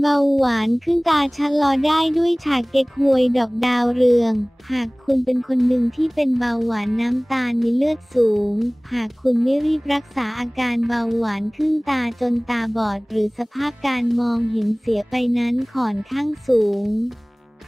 เบาหวานขึ้นตาชะลอได้ด้วยฉากเก๊กฮวยดอกดาวเรือง หากคุณเป็นคนหนึ่งที่เป็นเบาหวานน้ำตาลในเลือดสูง หากคุณไม่รีบรักษาอาการเบาหวานขึ้นตาจนตาบอด หรือสภาพการมองเห็นเสียไปนั้นขอนข้างสูง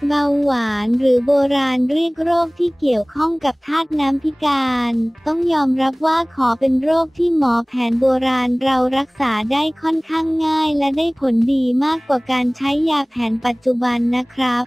เบาหวานหรือโบราณเรียกโรคที่เกี่ยวข้องกับธาตุน้ำพิการ ต้องยอมรับว่าขอเป็นโรคที่หมอแผนโบราณเรารักษาได้ค่อนข้างง่ายและได้ผลดีมากกว่าการใช้ยาแผนปัจจุบันนะครับ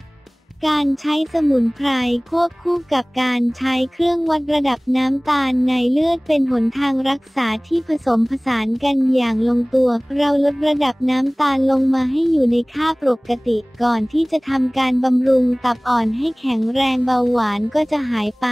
การใช้สมุนไพรควบคู่กับการใช้เครื่องวัดระดับน้ำตาลในเลือดเป็นหนทางรักษาที่ผสมผสานกันอย่างลงตัว เราลดระดับน้ำตาลลงมาให้อยู่ในค่าปกติก่อนที่จะทำการบำรุงตับอ่อนให้แข็งแรงเบาหวานก็จะหายไป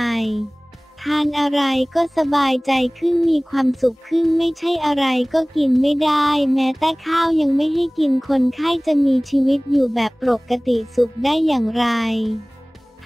ทานอะไรก็สบายใจขึ้นมีความสุขขึ้นไม่ใช่อะไรก็กินไม่ได้ แม้แต่ข้าวยังไม่ให้กินคนไข้จะมีชีวิตอยู่แบบปกติสุขได้อย่างไร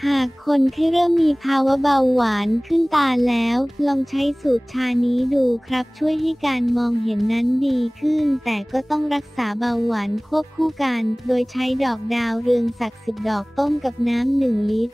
หากคนที่เริ่มมีภาวะเบาหวานขึ้นตาแล้ว ลองใช้สูตรชานี้ดูครับ ช่วยให้การมองเห็นนั้นดีขึ้น แต่ก็ต้องรักษาเบาหวานควบคู่กัน โดยใช้ดอกดาวเรืองสักสิบดอกต้มกับน้ำหนึ่งลิตร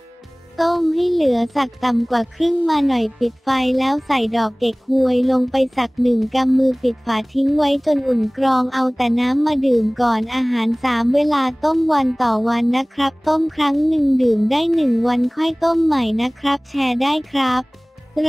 ต้มให้เหลือสักต่ำกว่าครึ่งมาหน่อยปิดไฟแล้วใส่ดอกเก็กฮวยลงไปสักหนึ่งกำมือปิดฝาทิ้งไว้จนอุ่นกรองเอาแต่น้ำมาดื่มก่อนอาหารสามเวลาต้มวันต่อวันนะครับ ต้มครั้งหนึ่งดื่มได้หนึ่งวันค่อยต้มใหม่นะครับ แชร์ได้ครับ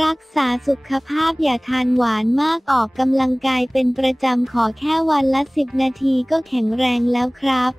รักษาสุขภาพอย่าทานหวานมากออกกำลังกายเป็นประจำขอแค่วันละ 10 นาทีก็แข็งแรงแล้วครับ